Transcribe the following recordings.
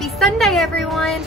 Happy Sunday, everyone.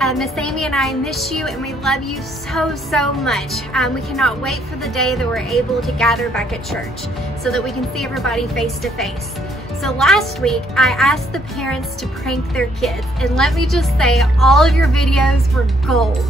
Uh, Miss Amy and I miss you and we love you so, so much. Um, we cannot wait for the day that we're able to gather back at church so that we can see everybody face to face. So last week, I asked the parents to prank their kids and let me just say, all of your videos were gold.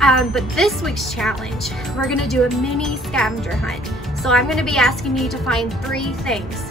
Um, but this week's challenge, we're gonna do a mini scavenger hunt. So I'm gonna be asking you to find three things.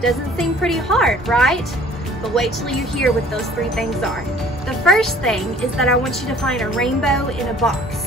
Doesn't seem pretty hard, right? But wait till you hear what those three things are. The first thing is that I want you to find a rainbow in a box.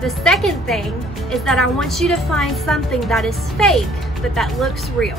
The second thing is that I want you to find something that is fake, but that looks real.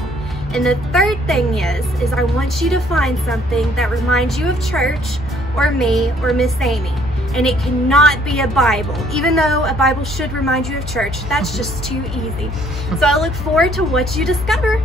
And the third thing is, is I want you to find something that reminds you of church or me or Miss Amy. And it cannot be a Bible. Even though a Bible should remind you of church, that's just too easy. So I look forward to what you discover.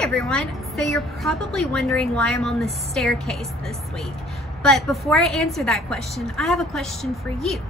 Everyone, so you're probably wondering why I'm on the staircase this week. But before I answer that question, I have a question for you.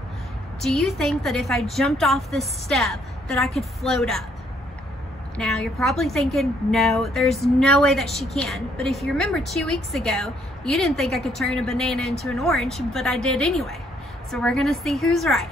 Do you think that if I jumped off this step that I could float up? Now you're probably thinking, no, there's no way that she can. But if you remember two weeks ago, you didn't think I could turn a banana into an orange, but I did anyway. So we're gonna see who's right.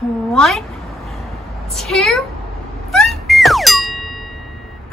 One, two,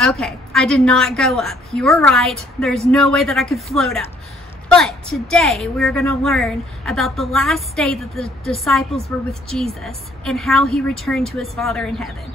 Okay, I did not go up. You were right. There's no way that I could float up. But today we're going to learn about the last day that the disciples were with Jesus and how he returned to his Father in heaven.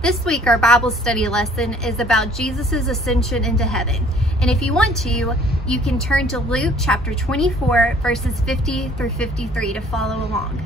This week our Bible study lesson is about Jesus' ascension into heaven. And if you want to, you can turn to Luke chapter 24 verses 50 through 53 to follow along.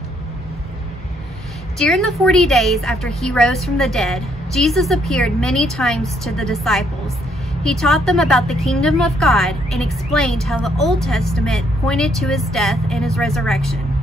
During the 40 days after he rose from the dead, Jesus appeared many times to the disciples. He taught them about the kingdom of God and explained how the Old Testament pointed to his death and his resurrection.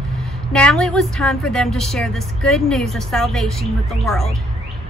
Now it was time for them to share this good news of salvation with the world.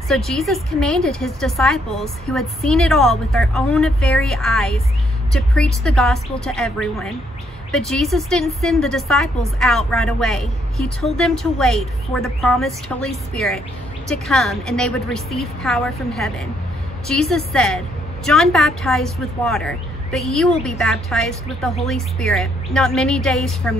So Jesus commanded his disciples, who had seen it all with their own very eyes, to preach the gospel to everyone. But Jesus didn't send the disciples out right away. He told them to wait for the promised Holy Spirit to come and they would receive power from heaven. Jesus said, John baptized with water, but you will be baptized with the Holy Spirit not many days from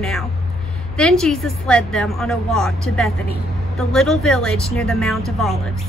now. Then Jesus led them on a walk to Bethany, the little village near the Mount of Olives.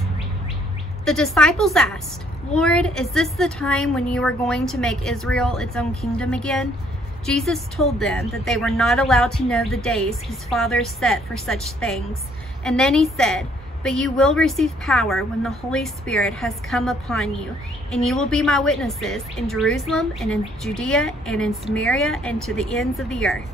The disciples asked, Lord, is this the time when you are going to make Israel its own kingdom again? Jesus told them that they were not allowed to know the days his Father set for such things. And then he said, but you will receive power when the Holy Spirit has come upon you, and you will be my witnesses in Jerusalem and in Judea and in Samaria and to the ends of the earth.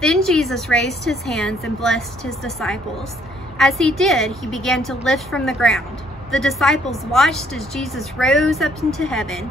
Then Jesus raised his hands and blessed his disciples. As he did, he began to lift from the ground. The disciples watched as Jesus rose up into heaven.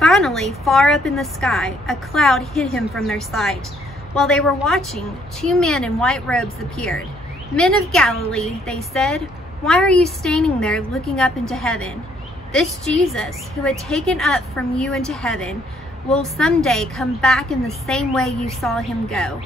Finally, far up in the sky, a cloud hid him from their sight. While they were watching, two men in white robes appeared. Men of Galilee, they said, why are you standing there looking up into heaven? This Jesus, who had taken up from you into heaven, will someday come back in the same way you saw him go.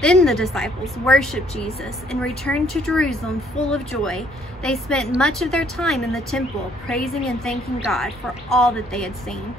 Then the disciples worshiped Jesus and returned to Jerusalem full of joy. They spent much of their time in the temple praising and thanking God for all that they had seen.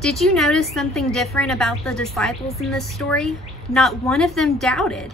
Did you notice something different about the disciples in this story? Not one of them doubted.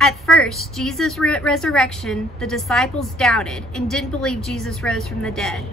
At first, Jesus' resurrection, the disciples doubted and didn't believe Jesus rose from the dead.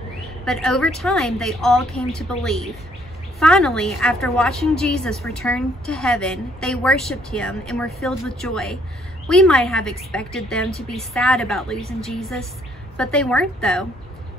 But over time, they all came to believe. Finally, after watching Jesus return to heaven, they worshiped him and were filled with joy. We might have expected them to be sad about losing Jesus, but they weren't though.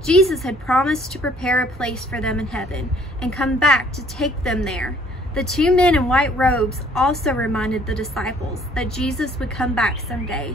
Jesus had promised to prepare a place for them in heaven and come back to take them there. The two men in white robes also reminded the disciples that Jesus would come back someday.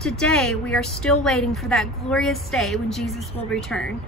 Today, we are still waiting for that glorious day when Jesus will return.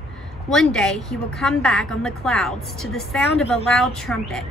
One day, he will come back on the clouds to the sound of a loud trumpet.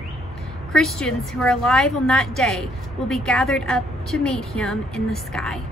Christians who are alive on that day will be gathered up to meet him in the sky.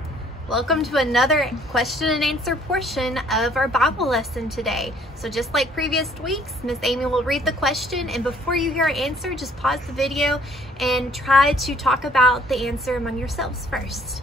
Welcome to another question and answer portion of our Bible lesson today. So just like previous weeks, Miss Amy will read the question and before you hear our answer, just pause the video and try to talk about the answer among yourselves first.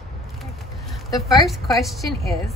The first question is,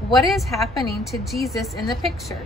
what is happening to Jesus in the picture?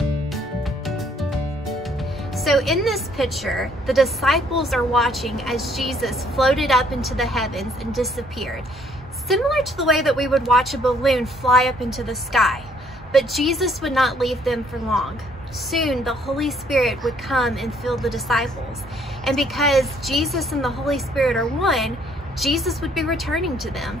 So in this picture, the disciples are watching as Jesus floated up into the heavens and disappeared, similar to the way that we would watch a balloon fly up into the sky. But Jesus would not leave them for long. Soon the Holy Spirit would come and fill the disciples. And because Jesus and the Holy Spirit are one, Jesus would be returning to them.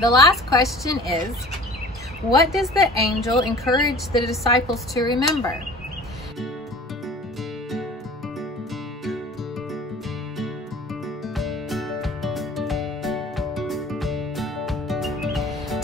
The last question is What does the angel encourage the disciples to remember?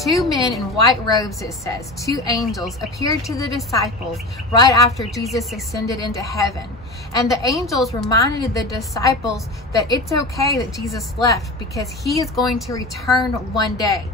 Two men in white robes, it says, two angels appeared to the disciples right after Jesus ascended into heaven. And the angels reminded the disciples that it's okay that Jesus left because he is going to return one day.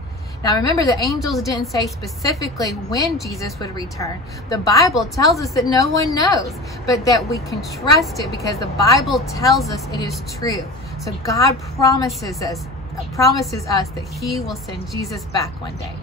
Now remember, the angels didn't say specifically when Jesus would return. The Bible tells us that no one knows, but that we can trust it because the Bible tells us it is true. So God promises us promises us that he will send Jesus back one day.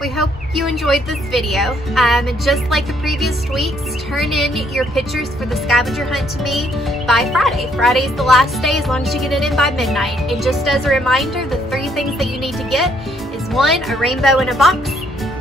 We hope you enjoyed this video. Um, just like the previous weeks, turn in your pictures for the scavenger hunt to me by Friday. Friday is the last day as long as you get it in by midnight. And just as a reminder, the three things that you need to get is one, a rainbow in a box,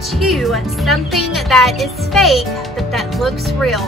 two, something that is fake but that looks real,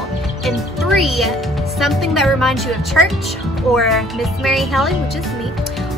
and three, something that reminds you of church or Miss Mary Helen, which is me,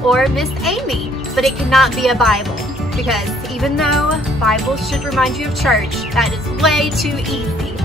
or Miss Amy, but it cannot be a Bible because even though Bibles should remind you of church, that is way too easy.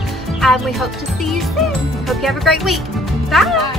And we hope to see you soon. Hope you have a great week. Bye.